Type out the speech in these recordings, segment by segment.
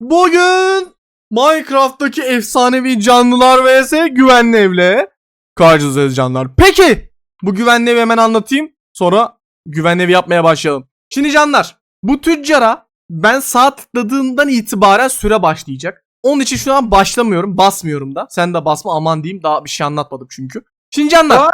Bugün Minecraft'taki efsanevi canlılar vs güvenli evle karşınızdayız canlar. Peki bu güvenli evi hemen anlatayım. Sonra güvenli evi yapmaya başlayalım. Şimdi canlar bu tüccara ben sağ tıkladığımdan itibaren süre başlayacak. Onun için şu an başlamıyorum. Basmıyorum da. Sen de basma aman diyeyim. Daha bir şey anlatmadım çünkü. Şimdi canlar.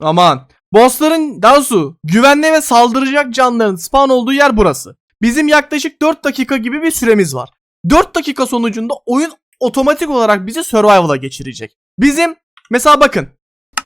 Aman. Bossların daha doğrusu güvenli ve saldıracak canlıların spawn olduğu yer burası. Bizim yaklaşık 4 dakika gibi bir süremiz var. 4 dakika sonucunda oyun otomatik olarak bizi survival'a geçirecek. Bizim mesela bakın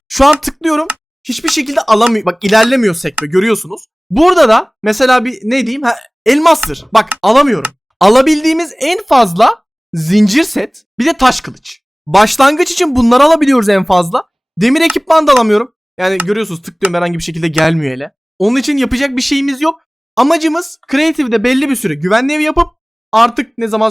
şu an tıklıyorum hiçbir şekilde alamıyor. Bak ilerlemiyor sekme görüyorsunuz. Burada da mesela bir ne diyeyim ha, elmastır. Bak alamıyorum. Alabildiğimiz en fazla zincir set bir de taş kılıç. Başlangıç için bunları alabiliyoruz en fazla. Demir ekipman da alamıyorum. Yani görüyorsunuz tıklıyorum herhangi bir şekilde gelmiyor hele. Onun için yapacak bir şeyimiz yok. Amacımız Creative'de belli bir süre güvenli ev yapıp artık ne zaman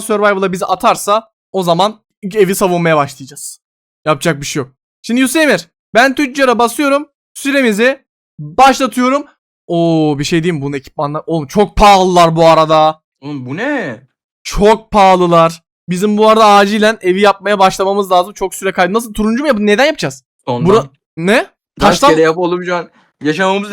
Survival'a bizi atarsa o zaman evi savunmaya başlayacağız. Yapacak bir şey yok. Şimdi Yusuf Emir ben tüccara basıyorum. Süremizi başlatıyorum. Oo bir şey diyeyim bunun ekipmanlar. Oğlum çok pahalılar bu arada. Oğlum bu ne? Çok pahalılar. Bizim bu arada acilen evi yapmaya başlamamız lazım. Çok süre kaydı. Nasıl turuncu mu yap? Neden yapacağız? Sondan. Bura- Ne? Kaç Taştan kere yap oğlum şu an. Yaşamamız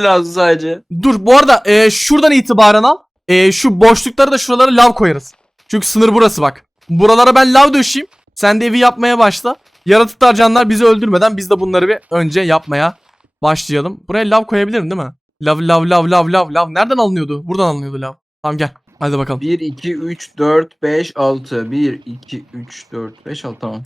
lazım sadece. Dur bu arada e, şuradan itibaren al. E, şu boşlukları da şuralara lav koyarız. Çünkü sınır burası bak. Buralara ben lav döşeyim. Sen de evi yapmaya başla. Yaratıklar canlar bizi öldürmeden biz de bunları bir önce yapmaya başlayalım. Buraya lav koyabilirim değil mi? Lav lav lav lav lav lav. Nereden alınıyordu? Buradan alınıyordu lav. Tamam gel. Hadi bakalım. 1, 2, 3, 4, 5, 6. 1, 2, 3, 4, 5, 6 tamam.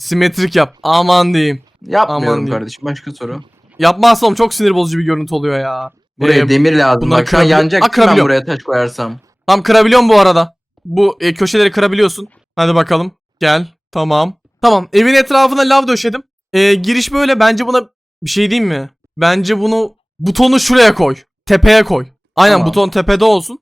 Simetrik yap. Aman diyeyim. Yapmıyorum Aman diyeyim. kardeşim. Başka soru. Yapmazsam çok sinir bozucu bir görüntü oluyor ya. Buraya Ee, demir lazım. bunları Bak şu an yanacak Aa, ki ben kırabiliyorum. buraya taş koyarsam. Tam kırabiliyorum bu arada. Bu e, köşeleri kırabiliyorsun. Hadi bakalım. Gel. Tamam. Tamam. Evin etrafına lav döşedim. E, giriş böyle. Bence buna bir şey diyeyim mi? Bence bunu butonu şuraya koy. Tepeye koy. Aynen Tamam. buton tepede olsun.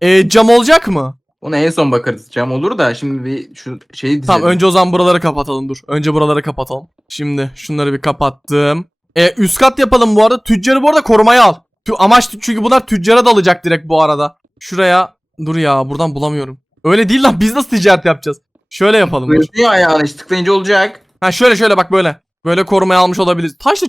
E, cam olacak mı? Ona en son bakarız. Cam olur da şimdi bir şu şeyi dizelim. Tamam önce o zaman buraları kapatalım dur. Önce buraları kapatalım. Şimdi şunları bir kapattım. E, üst kat yapalım bu arada. Tüccarı bu arada korumaya al. Tü- amaç çünkü bunlar tüccara dalacak direkt bu arada. Şuraya dur ya buradan bulamıyorum. Öyle değil lan biz nasıl ticaret yapacağız? Şöyle yapalım. Tıklayınca ayağını işte tıklayınca olacak. Ha şöyle şöyle bak böyle. Böyle korumaya almış olabiliriz. Taş da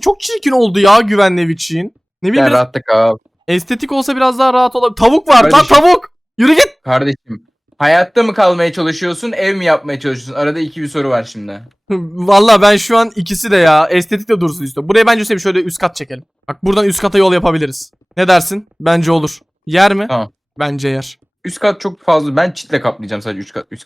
çok çirkin oldu ya güvenli ev için. Ne bileyim biraz rahatlık abi. estetik olsa biraz daha rahat olabilir. Tavuk var lan Kardeşim. tavuk. Yürü git. Kardeşim. Hayatta mı kalmaya çalışıyorsun, ev mi yapmaya çalışıyorsun? Arada iki bir soru var şimdi. Valla ben şu an ikisi de ya. Estetik de dursun istiyorum. Buraya bence Hüseyin şöyle üst kat çekelim. Bak buradan üst kata yol yapabiliriz. Ne dersin? Bence olur. Yer mi? Tamam. Bence yer. Üst kat çok fazla. Ben çitle kaplayacağım sadece üst kat üst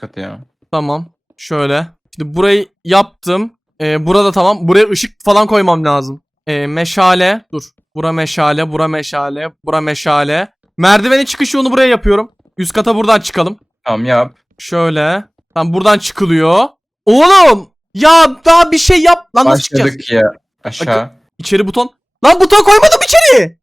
katı ya. Tamam. Şöyle. Şimdi burayı yaptım. Ee, burada tamam. Buraya ışık falan koymam lazım. Ee, meşale. Dur. Bura meşale. Bura meşale. Bura meşale. Merdiveni çıkış yolunu buraya yapıyorum. Üst kata buradan çıkalım. Tamam yap. Şöyle. Tam buradan çıkılıyor. Oğlum. Ya daha bir şey yap. Lan nasıl çıkacağız? Başladık ya. Aşağı. İçeri buton. Lan buton koymadım içeri.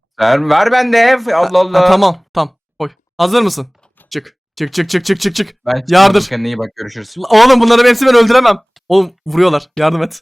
Ver, ver bende. Allah Allah. Ha, tamam tamam koy. Hazır mısın? Çık. Çık çık çık çık çık çık. Ben Yardır. Kendine iyi bak görüşürüz. Oğlum bunları hepsi ben öldüremem. Oğlum vuruyorlar. Yardım et.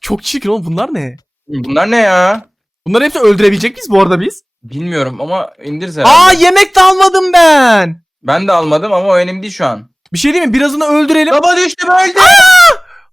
Çok çirkin oğlum bunlar ne? Bunlar ne ya? Bunları hepsini öldürebilecek miyiz bu arada biz? Bilmiyorum ama Aa herhalde. yemek de almadım ben. Ben de almadım ama o önemli değil şu an. Bir şey değil mi? Birazını öldürelim. Baba düştüm öldü.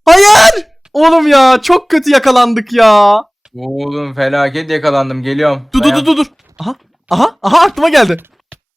Hayır. Oğlum ya çok kötü yakalandık ya. Oğlum felaket yakalandım geliyorum. Dur dur Dayan. dur dur. dur. Aha. Aha. Aha aklıma geldi.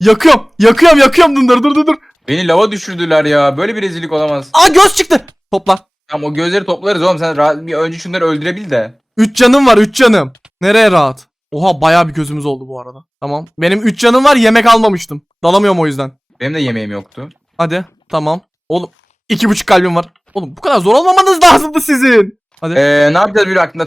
Yakıyorum. Yakıyorum yakıyorum bunları. Dur dur dur. Beni lava düşürdüler ya. Böyle bir rezillik olamaz. Aa göz çıktı. Topla. Tamam o gözleri toplarız oğlum. Sen rahat, bir önce şunları öldürebil de. 3 canım var 3 canım. Nereye rahat? Oha bayağı bir gözümüz oldu bu arada. Tamam. Benim 3 canım var yemek almamıştım. Dalamıyorum o yüzden. Benim de yemeğim yoktu. Hadi tamam. Oğlum iki buçuk kalbim var. Oğlum bu kadar zor olmamanız lazımdı sizin. Hadi. Ee, ne yapacağız bir aklında?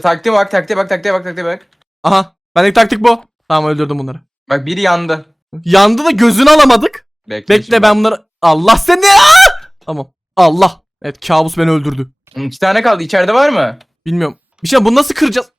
Taktiğe bak, taktiğe bak, taktiğe bak, taktiğe bak. Aha. Bendeki taktik bu. Tamam öldürdüm bunları. Bak biri yandı. Yandı da gözünü alamadık. Bekle, Bekle şimdi. ben bunları... Allah seni! Aa! Tamam. Allah. Evet kabus beni öldürdü. Hı, İki tane kaldı. İçeride var mı? Bilmiyorum. Bir şey bunu nasıl kıracağız?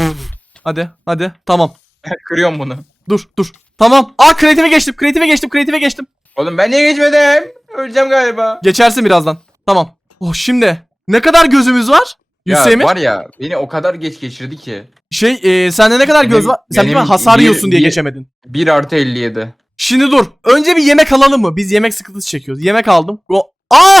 Hadi hadi tamam. Kırıyorum bunu. Dur dur. Tamam. Aa kreatife geçtim. Kreatife geçtim. Kreatife geçtim. Oğlum ben niye geçmedim? Öleceğim galiba. Geçersin birazdan. Tamam. Oh şimdi. Ne kadar gözümüz var? Ya Hüseyin mi? var ya beni o kadar geç geçirdi ki. Şey e, sende ne kadar göz Benim- var? Sen benim değil mi hasar bir- yiyorsun diye bir- geçemedin. 1 artı 57. Şimdi dur. Önce bir yemek alalım mı? Biz yemek sıkıntısı çekiyoruz. Yemek aldım. Go Aa!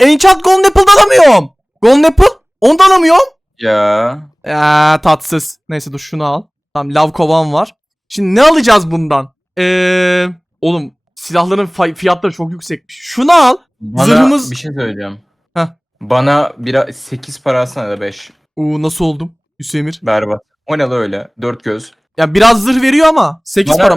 Enchant Golden Apple'da alamıyorum. Golden Apple? Onu da alamıyorum. Ya. Ya tatsız. Neyse dur şunu al. Tamam lav kovan var. Şimdi ne alacağız bundan? Eee oğlum silahların fi- fiyatları çok yüksekmiş. Şunu al. Bana Zırhımız- bir şey söyleyeceğim. Heh. Bana bir 8 para alsana da 5. Oo nasıl oldum? Hüseyinir. Berbat. O ne la öyle? 4 göz. Ya biraz zırh veriyor ama 8 para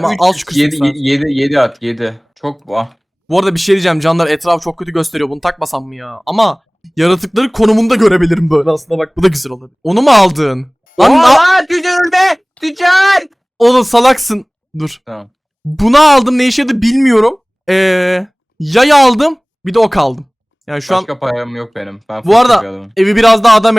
mı? Al şu 7, kısmı. 7, 7 at 7. Çok ah. Bu arada bir şey diyeceğim canlar etrafı çok kötü gösteriyor bunu takmasam mı ya? Ama yaratıkları konumunda görebilirim böyle aslında bak bu da güzel olur. Onu mu aldın? Lan Aa, tüccar ölme! Tüccar! Oğlum salaksın. Dur. Tamam. Bunu aldım ne işe yaradı bilmiyorum. Ee, yay aldım bir de ok aldım. Yani şu an Başka payım yok benim. Ben Bu arada- adamım. evi biraz daha adam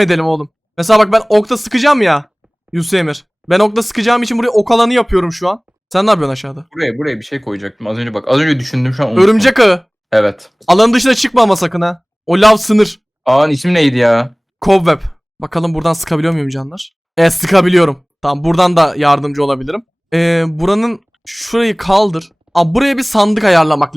edelim oğlum. Mesela bak ben okta sıkacağım ya. Yusuf Emir. Ben okta sıkacağım için buraya ok alanı yapıyorum şu an. Sen ne yapıyorsun aşağıda? Buraya buraya bir şey koyacaktım. Az önce bak. Az önce düşündüm şu an unuttum. Örümcek ağı. Evet. Alanın dışına çıkma ama sakın ha. O lav sınır. Ağın ismi neydi ya? Cobweb. Bakalım buradan sıkabiliyor muyum canlar? Evet sıkabiliyorum. Tamam buradan da yardımcı olabilirim. Ee, buranın şurayı kaldır. Aa, buraya bir sandık ayarlamak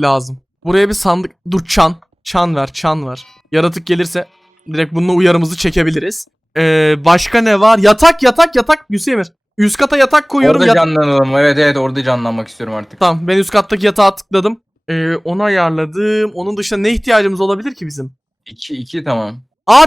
lazım. Buraya bir sandık. Dur çan. Çan ver çan ver. Yaratık gelirse direkt bununla uyarımızı çekebiliriz. Ee, başka ne var? Yatak yatak yatak. Hüseyinir. Üst kata yatak koyuyorum. Orada Yat- canlanalım. Evet evet orada canlanmak istiyorum artık. tamam ben üst kattaki yatağa tıkladım. Ee, onu ayarladım. Onun dışında ne ihtiyacımız olabilir ki bizim? 2 2 tamam. Aa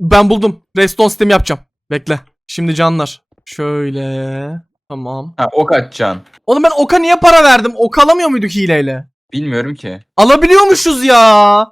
ben buldum. Redstone sistemi yapacağım. Bekle. Şimdi canlar. Şöyle. Tamam. Ha ok atacaksın. Oğlum ben Oka niye para verdim? Ok alamıyor muyduk hileyle? Bilmiyorum ki. Alabiliyormuşuz ya.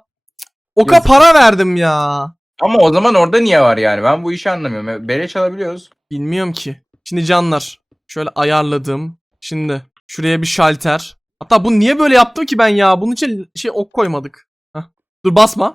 Oka Yazık. para verdim ya. Ama o zaman orada niye var yani? Ben bu işi anlamıyorum. Beleş alabiliyoruz. Bilmiyorum ki. Şimdi canlar. Şöyle ayarladım. Şimdi şuraya bir şalter. Hatta bunu niye böyle yaptım ki ben ya? Bunun için şey ok koymadık. Heh. Dur basma.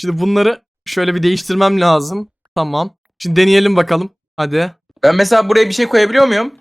Şimdi bunları şöyle bir değiştirmem lazım. Tamam. Şimdi deneyelim bakalım. Hadi. Ben mesela buraya bir şey koyabiliyor muyum?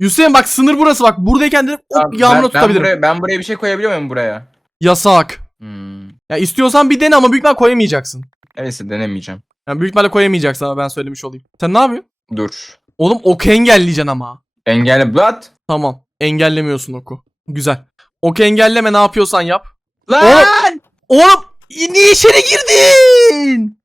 Hüseyin bak sınır burası bak. Buradayken direkt ok Tamam, yağmuruna ben, ben, tutabilirim. buraya, ben buraya bir şey koyabiliyor muyum buraya? Yasak. Hmm. Ya istiyorsan bir dene ama büyük ihtimal koyamayacaksın. Neyse denemeyeceğim. Yani büyük ihtimalle koyamayacaksın ama ben söylemiş olayım. Sen ne yapıyorsun? Dur. Oğlum oku engelleyeceksin ama. Engelle Blood. Tamam. Engellemiyorsun oku. Güzel. Oku engelleme ne yapıyorsan yap. Lan! Oğlum niye içeri girdin?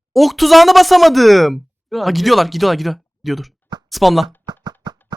Ok tuzağına basamadım. Ha gidiyorlar gidiyorlar gidiyor. Gidiyor dur. Spamla.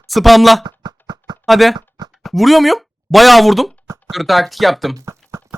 Spamla. Hadi. Vuruyor muyum? Bayağı vurdum. Dur taktik yaptım.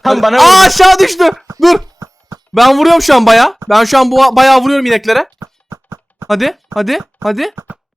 Tam bana Aa vurdu. aşağı düştü. Dur. Ben vuruyorum şu an bayağı. Ben şu an bu bayağı vuruyorum ineklere. Hadi, hadi, hadi.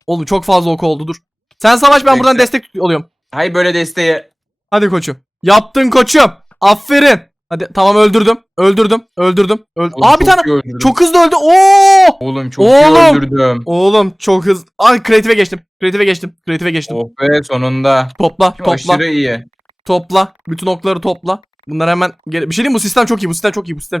Oğlum çok fazla ok oldu dur. Sen savaş ben buradan destek oluyorum. Hay böyle desteği. Hadi koçum. Yaptın koçum. Aferin. Hadi tamam öldürdüm. Öldürdüm. Öldürdüm. Öldü. Oğlum, Aa bir çok tane iyi öldürdüm. çok hızlı öldü. Oo! Oğlum çok Oğlum. iyi öldürdüm. Oğlum çok hızlı. Ay kreatife geçtim. Kreatife geçtim. Kreatife geçtim. Oh be sonunda. Topla, topla, aşırı iyi. topla. Bütün okları topla. Bunlar hemen gel- bir şey diyeyim mi? bu sistem çok iyi. Bu sistem çok iyi. Bu sistem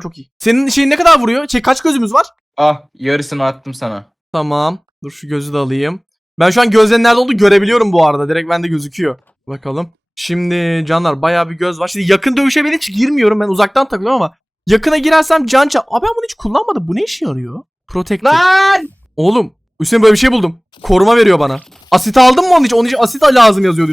çok iyi. Senin şeyin ne kadar vuruyor? Şey kaç gözümüz var? Ah yarısını attım sana. Tamam. Dur şu gözü de alayım. Ben şu an gözlerin nerede olduğunu görebiliyorum bu arada. Direkt bende gözüküyor. Bakalım. Şimdi canlar bayağı bir göz var. Şimdi yakın dövüşe ben hiç girmiyorum. Ben uzaktan takılıyorum ama yakına girersem can çal... Abi ben bunu hiç kullanmadım. Bu ne işe yarıyor? Protector. Lan! Oğlum Hüseyin böyle bir şey buldum. Koruma veriyor bana. Asit aldın mı onun için? Onun için asit lazım yazıyordu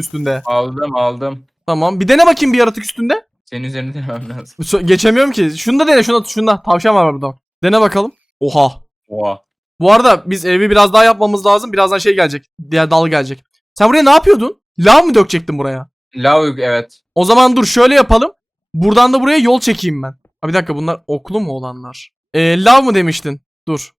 üstünde. Aldım aldım. Tamam. Bir dene bakayım bir yaratık üstünde. Senin üzerine denemem lazım. Geçemiyorum ki. Şunu da dene. Şunu şunda. Tavşan var burada. Dene bakalım. Oha. Oha. Bu arada biz evi biraz daha yapmamız lazım. Birazdan şey gelecek. Diğer dal gelecek. Sen buraya ne yapıyordun? Lav mı dökecektin buraya? Lav evet. O zaman dur şöyle yapalım. Buradan da buraya yol çekeyim ben. Ha bir dakika bunlar oklu mu olanlar? Ee, lav mı demiştin? Dur.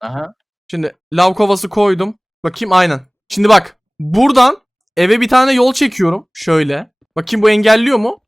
Aha. Şimdi lav kovası koydum. Bakayım aynen. Şimdi bak. Buradan eve bir tane yol çekiyorum. Şöyle. Bakayım bu engelliyor mu?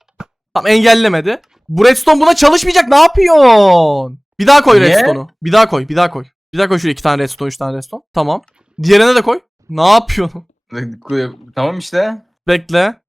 Tamam engellemedi. Bu redstone buna çalışmayacak. Ne yapıyorsun? Bir daha koy Niye? redstone'u. Bir daha koy. Bir daha koy. Bir daha koy şuraya iki tane redstone, üç tane redstone. Tamam. Diğerine de koy. Ne yapıyorsun? Tamam işte. Bekle.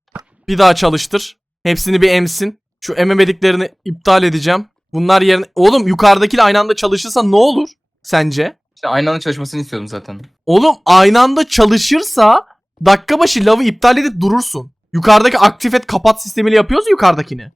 Bir daha çalıştır. Hepsini bir emsin. Şu ememediklerini iptal edeceğim. Bunlar yerine... Oğlum yukarıdakiyle aynı anda çalışırsa ne olur? Sence? İşte aynı anda çalışmasını istiyordum zaten. Oğlum aynı anda çalışırsa dakika başı lavı iptal edip durursun. Yukarıdaki aktif et kapat sistemiyle yapıyoruz ya yukarıdakini.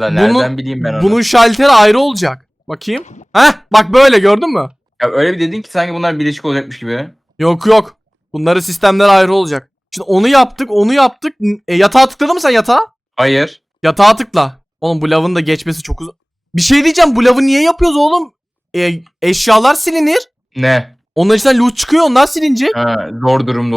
Lan Bunun- nereden bileyim ben onu. Bunun şalteri ayrı olacak. Bakayım. Heh bak böyle gördün mü? Ya öyle bir dedin ki sanki bunlar birleşik olacakmış gibi. Yok yok. Bunların sistemler ayrı olacak. Şimdi onu yaptık onu yaptık. E, yatağa tıkladın mı sen yatağa? Hayır. Yatağa tıkla. Oğlum bu lavın da geçmesi çok uzun. Bir şey diyeceğim bu lavı niye yapıyoruz oğlum? E, eşyalar silinir. Ne? Onun içinden loot çıkıyor onlar silinecek. Ha, zor durumda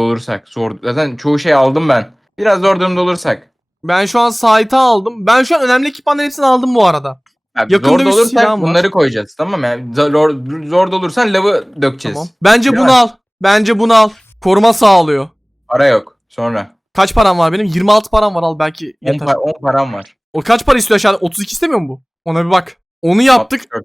olursak. Zor. Zaten çoğu şey aldım ben. Biraz zor durumda olursak. Ben şu an site'ı aldım. Ben şu an önemli ekipmanların hepsini aldım bu arada. Abi Yakında zor bir olursak silahım var. bunları koyacağız tamam mı? Yani zor, zor olursan lavı dökeceğiz. Tamam. Bence Değil bunu mi? al. Bence bunu al. Koruma sağlıyor. Para yok. Sonra. Kaç param var benim? 26 param var al belki 10, yeter. pa- 10 param var. O kaç para istiyor aşağıda? 32 istemiyor mu bu? Ona bir bak. Onu yaptık. 64.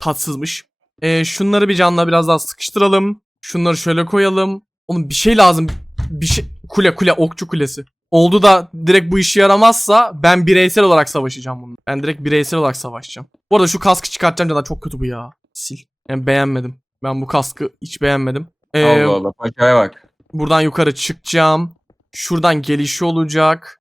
Tatsızmış. Ee, şunları bir canla biraz daha sıkıştıralım. Şunları şöyle koyalım. Oğlum bir şey lazım. Bir şey. Kule kule okçu kulesi. Oldu da direkt bu işe yaramazsa ben bireysel olarak savaşacağım bunu. Ben direkt bireysel olarak savaşacağım. Bu arada şu kaskı çıkartacağım canlar çok kötü bu ya. Sil. Yani beğenmedim. Ben bu kaskı hiç beğenmedim. Ee, Allah Allah. Paşaya bak. Buradan yukarı çıkacağım. Şuradan gelişi olacak.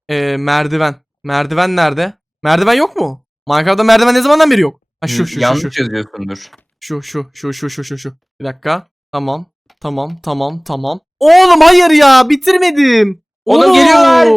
Ee, merdiven. Merdiven nerede? Merdiven yok mu? Minecraft'ta merdiven ne zamandan beri yok? Ha şu şu şu Yanlış şu. yazıyorsundur. Şu şu şu şu şu şu şu. Bir dakika. Tamam. Tamam tamam tamam. Oğlum hayır ya bitirmedim. Oğlum geliyorlar.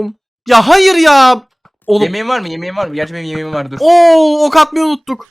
Ya hayır ya. Oğlum. Yemeğin var mı? Yemeğin var mı? Gerçi benim yemeğim var dur. Oo ok atmayı unuttuk.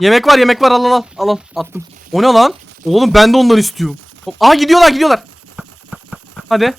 Yemek var yemek var al al al al al attım. O ne lan? Oğlum ben de onları istiyorum. Hop. Aa gidiyorlar gidiyorlar. Hadi.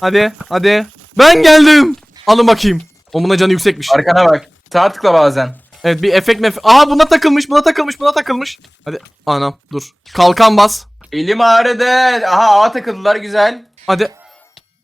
Hadi hadi. Ben geldim. Alın bakayım. O buna canı yüksekmiş. Arkana bak. Sağ tıkla bazen. Evet bir efekt mef. Aa buna takılmış buna takılmış buna takılmış. Hadi anam dur. Kalkan bas. Elim ağrıdı. Aha ağa takıldılar güzel. Hadi.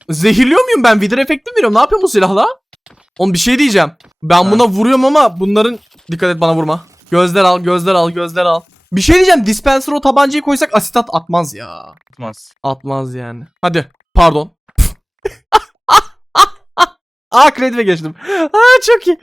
Zehirliyor muyum ben? Vidir efekti mi veriyorum? Ne yapıyorum bu silahla? Oğlum bir şey diyeceğim. Ben Ha. buna vuruyorum ama bunların... Dikkat et bana vurma. Gözler al, gözler al, gözler al. Bir şey diyeceğim. Dispenser o tabancayı koysak asitat atmaz ya. Tutmaz. Atmaz yani. Hadi. Pardon. Aa kredi geçtim. Aa çok iyi.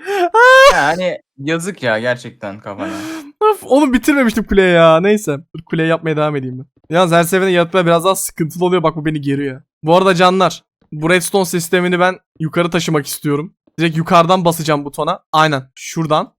Yani yazık ya gerçekten kafana. Of, Oğlum bitirmemiştim kuleyi ya. Neyse. Dur kuleyi yapmaya devam edeyim ben. Yalnız her seferinde yaratmaya biraz daha sıkıntılı oluyor. Bak bu beni geriyor. Bu arada canlar. Bu redstone sistemini ben yukarı taşımak istiyorum. Direkt yukarıdan basacağım butona. Aynen. Şuradan.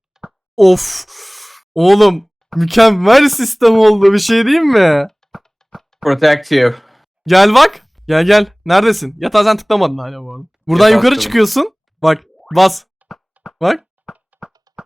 Of. Oğlum. Mükemmel sistem oldu. Bir şey diyeyim mi? Protective. Gel bak. Gel gel. Neredesin? Yatağa sen tıklamadın hala bu arada. Buradan Yatağa yukarı tıkladım. çıkıyorsun. Bak. Bas. Bak.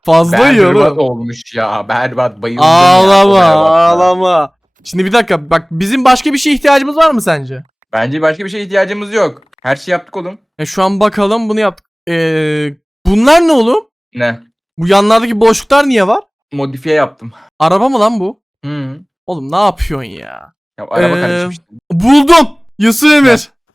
Fazla iyi Berbat oğlum. olmuş ya. Berbat bayıldım ya. Ağlama ağlama. Şimdi bir dakika bak bizim başka bir şeye ihtiyacımız var mı sence? Bence başka bir şeye ihtiyacımız yok. Her şeyi yaptık oğlum. E şu an bakalım bunu yaptık. Ee, bunlar ne oğlum? Ne? Bu yanlardaki boşluklar niye var? Modifiye yaptım. Araba mı lan bu? Hı. Oğlum ne yapıyorsun ya? Ya araba Ee, karışmıştı. Buldum. Yusuf Emir. Ne?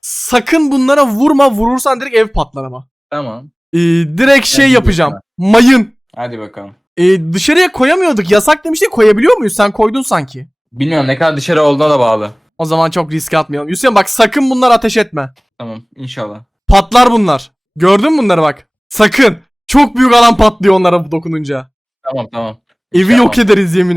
Sakın bunlara vurma. Vurursan direkt ev patlar ama. Tamam. Ee, direkt şey Ben yapacağım. biliyorum Mayın. Hadi bakalım. Ee, dışarıya koyamıyorduk. Yasak demiştik. Koyabiliyor muyuz? Sen koydun sanki. Bilmiyorum ne kadar dışarı olduğuna da bağlı. O zaman çok riske atmayalım. Yusuf Emir, bak sakın bunlar ateş etme. Tamam inşallah. Patlar bunlar. Gördün mü bunları bak. Sakın. Çok büyük alan patlıyor onlara dokununca. Tamam tamam. Evi İnşallah. yok ederiz yemin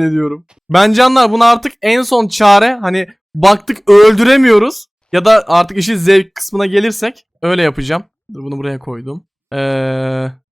ediyorum. Bence anlar buna artık en son çare hani baktık öldüremiyoruz. Ya da artık işi zevk kısmına gelirsek öyle yapacağım. Dur bunu buraya koydum. Ee,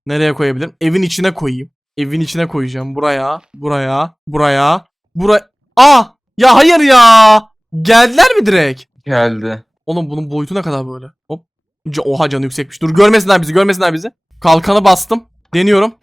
nereye koyabilirim? Evin içine koyayım. Evin içine koyacağım. Buraya, buraya, buraya, buraya. Aa! Ya hayır ya! Geldiler mi direkt? Geldi. Oğlum bunun boyutu ne kadar böyle? Hop. Oha canı yüksekmiş. Dur görmesinler bizi görmesinler bizi. Kalkanı bastım. Deniyorum.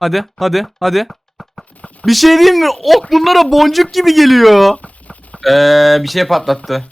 Hadi hadi hadi. Bir şey diyeyim mi? Ok bunlara boncuk gibi geliyor. Ee, bir şey patlattı.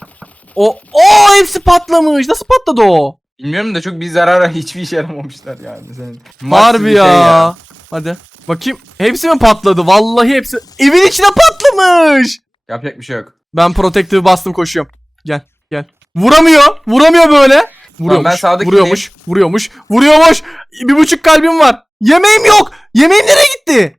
O o hepsi patlamış. Nasıl patladı o? Bilmiyorum da çok bir zarara hiçbir işe yaramamışlar yani. Senin. Harbi bir ya. şey Hadi. Bakayım. Hepsi mi patladı? Vallahi hepsi. Evin içine patlamış. Yapacak bir şey yok. Ben protective bastım koşuyorum. Gel gel. Vuramıyor. Vuramıyor böyle. Vuruyormuş. ben sağdakini- vuruyormuş. Vuruyormuş. Vuruyormuş. Bir buçuk kalbim var. Yemeğim yok. Yemeğim nereye gitti?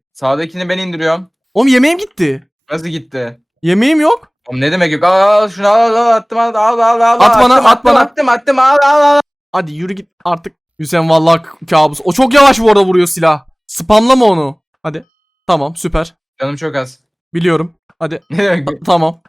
Sağdakini ben indiriyorum. Oğlum yemeğim gitti. Nasıl gitti? Yemeğim yok. Oğlum ne demek yok? Al al şunu al al attım al al al al. At bana, attım, at attım, bana. Attım attım al al al. Hadi yürü git artık. Hüseyin vallahi kabus. O çok yavaş bu arada vuruyor silah. Spamlama onu. Hadi. Tamam süper. Canım çok az. Biliyorum. Hadi. Ne demek? Ta- tamam.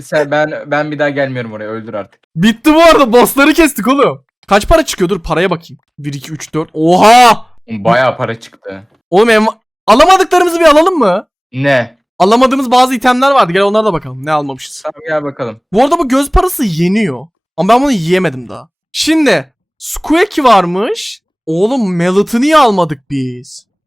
Sen ben ben bir daha gelmiyorum oraya öldür artık. Bitti bu arada. Bossları kestik oğlum. Kaç para çıkıyor? Dur paraya bakayım. 1, 2, 3, 4. Oha! Oğlum Bayağı para çıktı. Oğlum enva- alamadıklarımızı bir alalım mı? Ne? Alamadığımız bazı itemler vardı. Gel onlara da bakalım. Ne almamışız. Tamam gel bakalım. Bu arada bu göz parası yeniyor. Ama ben bunu yiyemedim daha. Şimdi Squeak varmış. Oğlum Mallet'ı niye almadık biz?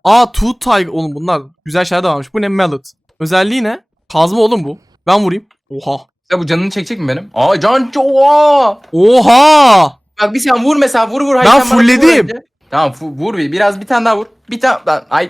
Aa Tooth Tiger. Oğlum bunlar güzel şeyler de varmış. Bu ne Mallet? Özelliği ne? Kazma oğlum bu. Ben vurayım. Oha. Ya bu canını çekecek mi benim? Aa can oha! Oha! Bak bir sen vur mesela vur vur. Ben Hayır, fullledim. Tamam vur bir. Biraz bir tane daha vur. Bir tane. Ay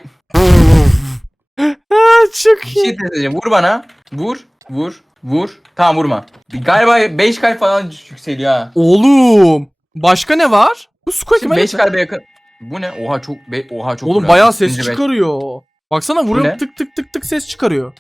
çok bir iyi. şey diyeceğim. Vur bana. Vur. Vur. Vur. Tamam vurma. Galiba 5 kalp falan yükseliyor ha. Oğlum. Başka ne var? Bu Squeak Şimdi 5 Mallet. kalbe yakın. Bu ne? Oha çok be oha çok Oğlum vuruyor. bayağı ses İkinci beş. çıkarıyor. Baksana vuruyorum ne? tık tık tık tık ses çıkarıyor.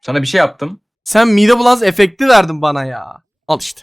Sana bir şey yaptım. Sen mide bulanız efekti verdin bana ya. Al işte.